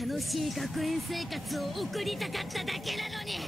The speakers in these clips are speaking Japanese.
楽しい学園生活を送りたかっただけなのに。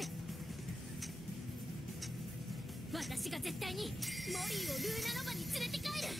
私が絶対にモリーをルーナノバに連れて帰る。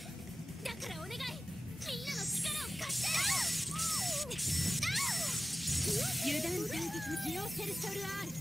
だからお願い。みんなの力を貸して。油断大敵に利用せルソルアール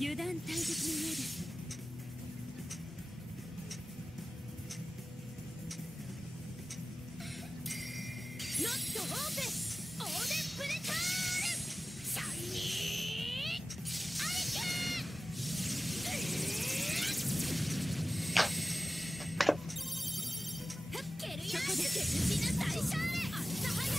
油断大敵のようで。すーデンプレッシャー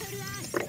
last.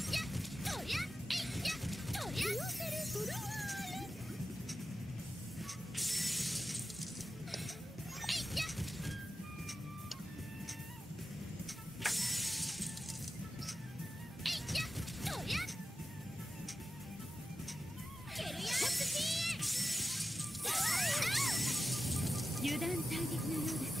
油断大敵のようです。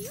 ど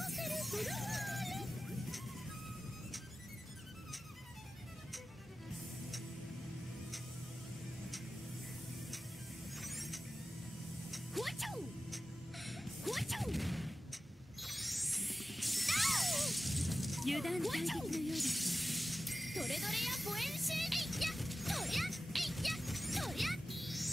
れどれやポい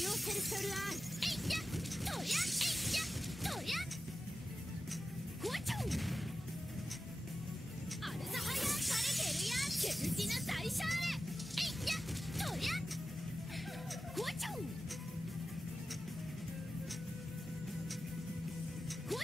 リオセルソルアール。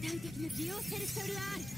断的なディオセルソルアール。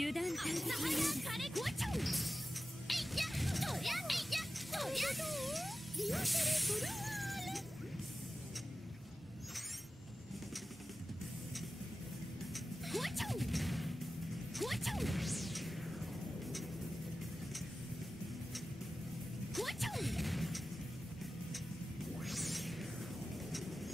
油断探知 Watch out!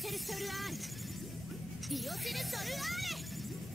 セルソルアールディオセルソルアー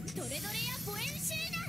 ルトレドレやボエンシーナ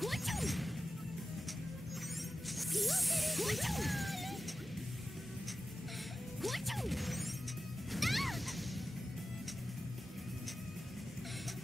ゴチョンディオセルゴチョンゴチョン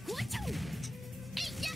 ゴチョンえいや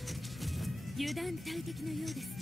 油断大敵のようです。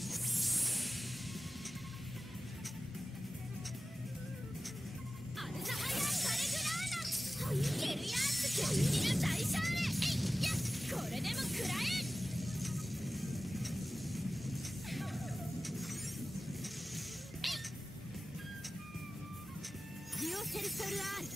セルソルアー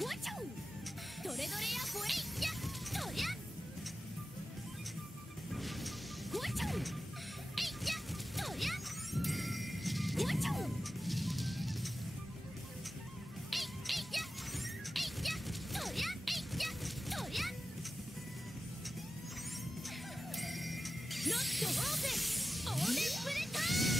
ルワチョドレドレアホエイヤ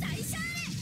大シ利！